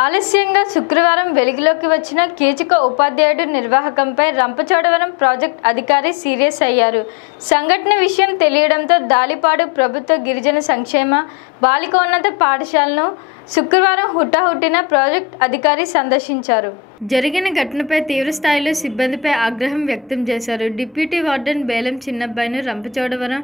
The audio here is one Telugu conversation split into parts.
ఆలస్యంగా శుక్రవారం వెలుగులోకి వచ్చిన కీచక ఉపాధ్యాయుడు నిర్వాహకంపై రంపచోడవరం ప్రాజెక్ట్ అధికారి సీరియస్ అయ్యారు. సంఘటన విషయం తెలియడంతో దాలిపాడు ప్రభుత్వ గిరిజన సంక్షేమ బాలికోన్నత పాఠశాలను శుక్రవారం హుటాహుటిన ప్రాజెక్ట్ అధికారి సందర్శించారు. జరిగిన ఘటనపై తీవ్రస్థాయిలో సిబ్బందిపై ఆగ్రహం వ్యక్తం చేశారు. డిప్యూటీ వార్డెన్ బేలం చిన్నబ్బాయిను రంపచోడవరం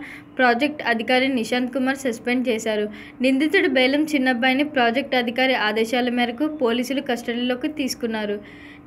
ప్రాజెక్ట్ అధికారి నిశాంత్ కుమార్ సస్పెండ్ చేశారు. నిందితుడు బేలం చిన్నబ్బాయిని ప్రాజెక్ట్ అధికారి ఆదేశాల మేరకు పోలీసులు కస్టడీలోకి తీసుకున్నారు.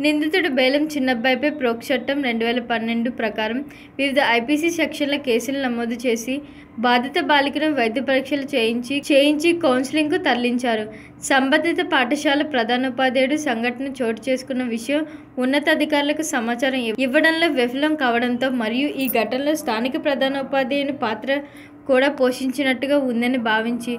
నిందితుడు బేలం చిన్నబ్బాయిపై ప్రోక్ చట్టం రెండు వేల పన్నెండు ప్రకారం వివిధ ఐపీసీ సెక్షన్ల కేసులు నమోదు చేసి బాధిత బాలికను వైద్య పరీక్షలు చేయించి చేయించి కౌన్సిలింగ్కు తరలించారు. సంబంధిత పాఠశాల ప్రధానోపాధ్యాయుడు సంఘటన చోటు చేసుకున్న విషయం ఉన్నతాధికారులకు సమాచారం ఇవ్వడంలో విఫలం కావడంతో మరియు ఈ ఘటనలో స్థానిక ప్రధానోపాధ్యాయుని పాత్ర కూడా పోషించినట్టుగా ఉందని భావించి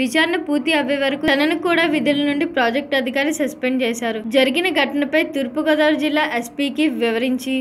విచారణ పూర్తి అయ్యే వరకు తనను కూడా విధుల నుండి ప్రాజెక్ట్ అధికారి సస్పెండ్ చేశారు. జరిగిన ఘటనపై తూర్పుగోదావరి జిల్లా ఎస్పీకి వివరించి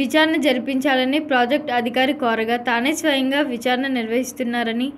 విచారణ జరిపించాలని ప్రాజెక్ట్ అధికారి కోరగా తానే స్వయంగా విచారణ నిర్వహిస్తున్నారని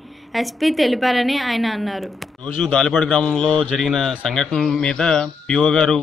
ఎస్పీ తెలిపారని ఆయన అన్నారు. రోజు దాలిపాడు గ్రామంలో జరిగిన సంఘటన మీద పిఓ గారు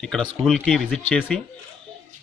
ఇక్కడ స్కూల్కి విజిట్ చేసి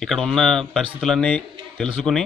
ఇక్కడ ఉన్న పరిస్థితులన్నీ తెలుసుకుని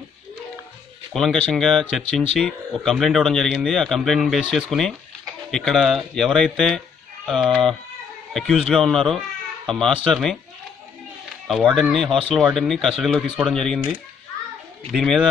కూలంకషంగా చర్చించి ఒక కంప్లైంట్ ఇవ్వడం జరిగింది. ఆ కంప్లైంట్ బేస్ చేసుకుని ఇక్కడ ఎవరైతే అక్యూజ్డ్గా ఉన్నారో ఆ మాస్టర్ని ఆ వార్డెన్ని హాస్టల్ వార్డెన్ని కస్టడీలో తీసుకోవడం జరిగింది. దీని మీద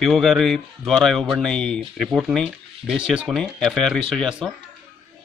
పిఓ గారి ద్వారా ఇవ్వబడిన ఈ రిపోర్ట్ని బేస్ చేసుకుని ఎఫ్ఐఆర్ రిజిస్టర్ చేస్తాం.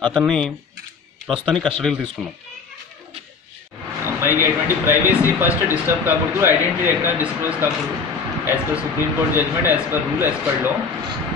అతన్ని ప్రస్తుతానికి కస్టడీలో తీసుకున్నాం. పైగా ఎటువంటి ప్రైవసీ ఫస్ట్ డిస్టర్బ్ కాకూడదు ఐడెంటిటీ ఎక్కడ డిస్క్లోజ్ కాకూడదు. As per supreme court judgment as per rule as పర్లో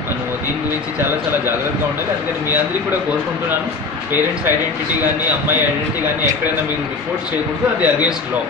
మనం దీని గురించి చాలా చాలా జాగ్రత్తగా ఉండాలి. అందుకని మీ అందరికీ కూడా కోరుకుంటున్నాను. పేరెంట్స్ ఐడెంటిటీ కానీ అమ్మాయి ఐడెంటిటీ కానీ ఎక్కడైనా మీరు రిపోర్ట్ చేయకూడదు. అది అగేన్స్ట్ లా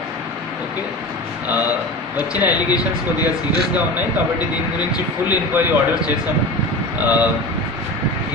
ఓకే? వచ్చిన అలిగేషన్స్ కొద్దిగా సీరియస్గా ఉన్నాయి. కాబట్టి దీని గురించి ఫుల్ ఎంక్వైరీ ఆర్డర్ చేశాము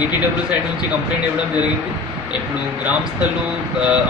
ఈటీడబ్ల్యూ సైడ్ నుంచి కంప్లైంట్ ఇవ్వడం జరిగింది. ఇప్పుడు గ్రామస్థలు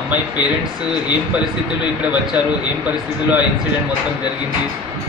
అమ్మాయి పేరెంట్స్ ఏం పరిస్థితుల్లో ఇక్కడ వచ్చారు ఏం పరిస్థితుల్లో ఆ ఇన్సిడెంట్ మొత్తం జరిగింది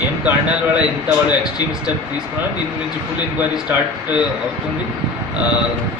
ఏం కారణాల వల్ల ఎంత వాళ్ళు ఎక్స్ట్రీమ్ స్టెప్ తీసుకున్నారు దీని గురించి ఫుల్ ఎంక్వైరీ స్టార్ట్ అవుతుంది.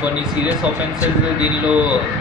కొన్ని సీరియస్ ఆఫెన్సెస్ దీనిలో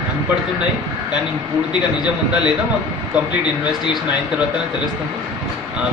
కనపడుతున్నాయి కానీ పూర్తిగా నిజం ఉందా లేదా మాకు కంప్లీట్ ఇన్వెస్టిగేషన్ అయిన తర్వాతనే తెలుస్తుంది.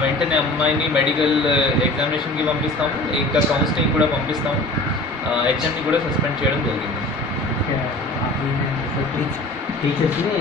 వెంటనే అమ్మాయిని మెడికల్ ఎగ్జామినేషన్కి పంపిస్తాము ఇంకా కౌన్సిలింగ్ కూడా పంపిస్తాము. హెచ్ఎంని కూడా సస్పెండ్ చేయడం జరిగింది. టీచర్స్ని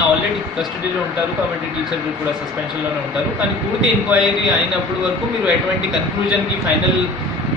ఆల్రెడీ కస్టడీలో ఉంటారు కాబట్టి టీచర్ కూడా సస్పెన్షన్లోనే ఉంటారు. కానీ పూర్తి ఎంక్వైరీ అయినప్పుడు వరకు మీరు ఎటువంటి కన్క్లూజన్కి ఫైనల్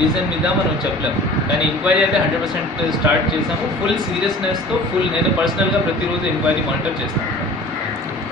రీజన్ మీద మనం చెప్పలేము. కానీ ఎంక్వైరీ అయితే హండ్రెడ్ పర్సెంట్ స్టార్ట్ చేసాము. ఫుల్ సీరియస్నెస్తో ఫుల్ నేను పర్సనల్గా ప్రతిరోజు ఎంక్వైరీ మానిటర్ చేస్తాను.